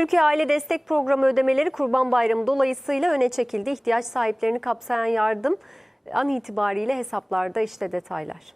Türkiye Aile Destek Programı ödemeleri Kurban Bayramı dolayısıyla öne çekildi. İhtiyaç sahiplerini kapsayan yardım an itibariyle hesaplarda işte detaylar.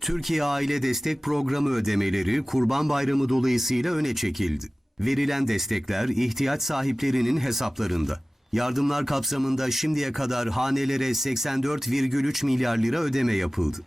Türkiye Aile Destek Programı ödemeleri Kurban Bayramı dolayısıyla öne çekildi. Verilen destekler ihtiyaç sahiplerinin hesaplarında. Yardımlar kapsamında şimdiye kadar hanelere 84,3 milyar lira ödeme yapıldı.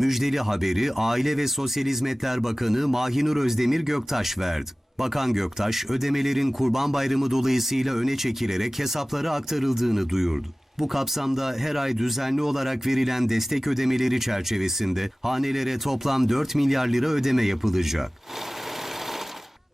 Müjdeli haberi Aile ve Sosyal Hizmetler Bakanı Mahinur Özdemir Göktaş verdi. Bakan Göktaş, ödemelerin Kurban Bayramı dolayısıyla öne çekilerek hesaplara aktarıldığını duyurdu. Bu kapsamda her ay düzenli olarak verilen destek ödemeleri çerçevesinde hanelere toplam 4 milyar lira ödeme yapılacak.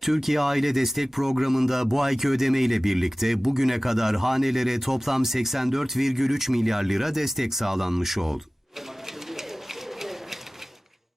Türkiye Aile Destek Programı'nda bu ayki ödeme ile birlikte bugüne kadar hanelere toplam 84,3 milyar lira destek sağlanmış oldu.